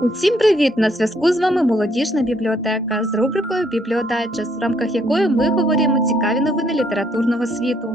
Усім привіт! На зв'язку з вами молодіжна бібліотека з рубрикою Бібліодайджест, в рамках якої ми говоримо цікаві новини літературного світу.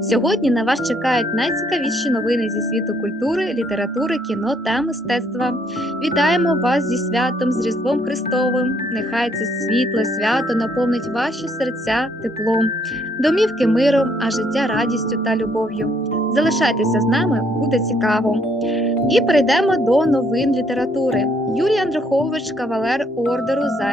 Сьогодні на вас чекають найцікавіші новини зі світу культури, літератури, кіно та мистецтва. Вітаємо вас зі святом, з Різдвом Христовим. Нехай це світле свято наповнить ваші серця теплом, домівки миром, а життя радістю та любов'ю. Залишайтеся з нами, буде цікаво. І перейдемо до новин літератури. Юрій Андрухович, кавалер ордеру за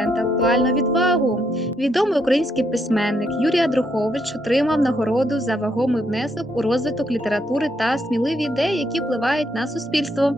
інтелектуальну відвагу. Відомий український письменник Юрій Андрухович отримав нагороду за вагомий внесок у розвиток літератури та сміливі ідеї, які впливають на суспільство.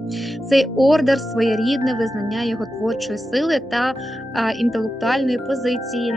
Цей ордер своєрідне визнання його творчої сили та а, інтелектуальної позиції.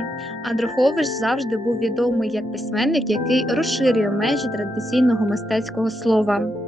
Андрухович завжди був відомий як письменник, який розширює межі традиційного мистецького слова.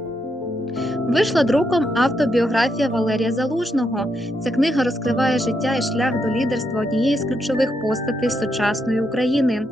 Вийшла друком автобіографія Валерія Залужного. Ця книга розкриває життя і шлях до лідерства однієї з ключових постатей сучасної України.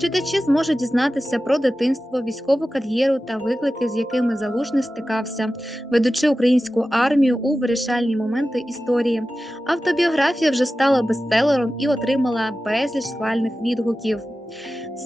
Читачі зможуть дізнатися про дитинство, військову кар'єру та виклики, з якими залужний стикався, ведучи українську армію у вирішальні моменти історії. Автобіографія вже стала бестселером і отримала безліч схвальних відгуків.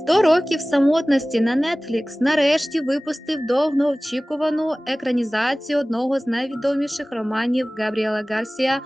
«100 років самотності на Netflix нарешті випустив довгоочікувану екранізацію одного з найвідоміших романів Габріела Гарсія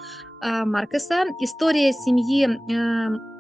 Маркеса. Історія сім'ї е, а,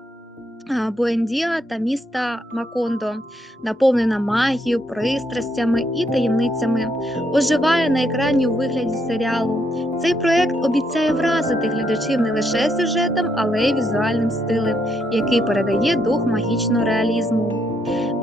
Буендіа та міста Макондо, наповнена магією, пристрастями і таємницями, оживає на екрані у вигляді серіалу. Цей проект обіцяє вразити глядачів не лише сюжетом, але й візуальним стилем, який передає дух магічного реалізму.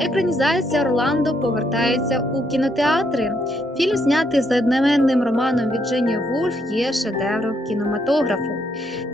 Екранізація Орландо повертається у кінотеатри. Фільм, знятий за одноіменним романом Вірджинія Вульф, є шедевром кінематографу.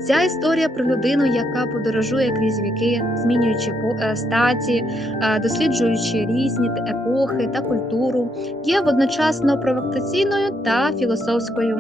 Ця історія про людину, яка подорожує крізь віки, змінюючи е, статі, е, досліджуючи різні епохи та культуру, є водночасно провокаційною та філософською.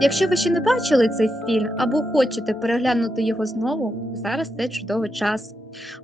Якщо ви ще не бачили цей фільм або хочете переглянути його знову, зараз це чудовий час.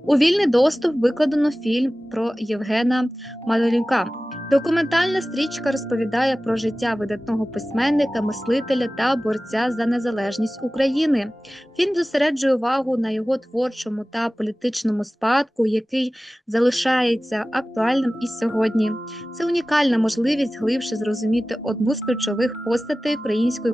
У вільний доступ викладено фільм про Євгена Малорюка. Документальна стрічка розповідає про життя видатного письменника, мислителя та борця за незалежність України. Фільм зосереджує увагу на його творчому та політичному спадку, який залишається актуальним і сьогодні. Це унікальна можливість глибше зрозуміти одну з ключових постатей української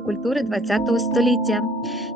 культури ХХ століття.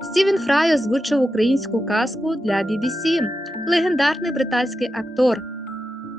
Стівен Фрай озвучив українську казку для BBC. Легендарний британський актор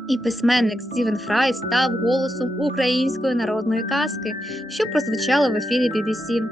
і письменник Стівен Фрай став голосом української народної казки, що прозвучала в ефірі BBC.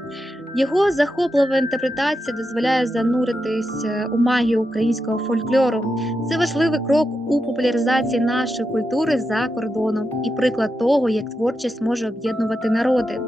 Його захоплива інтерпретація дозволяє зануритись е, у магію українського фольклору. Це важливий крок у популяризації нашої культури за кордоном і приклад того, як творчість може об'єднувати народи.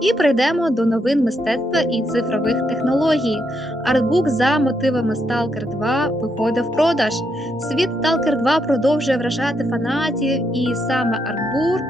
І прийдемо до новин мистецтва і цифрових технологій. Артбук за мотивами Stalker 2 виходить в продаж. Світ Stalker 2 продовжує вражати фанатів, і саме артбук,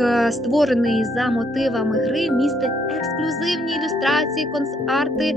е, створений за мотивами гри, містить ексклюзивні ілюстрації, концарти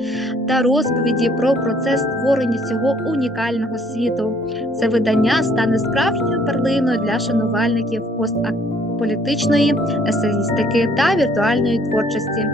та розповіді про процес створення цього унікального світу. Це видання стане справжньою перлиною для шанувальників постполітичної есеїстики та віртуальної творчості.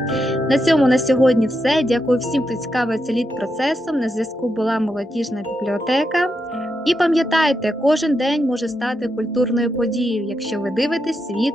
На цьому на сьогодні все. Дякую всім, хто цікавиться літ процесом. На зв'язку була молодіжна бібліотека. І пам'ятайте, кожен день може стати культурною подією, якщо ви дивитесь світ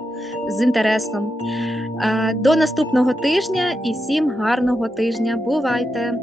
з інтересом. Е, До наступного тижня і всім гарного тижня. Бувайте!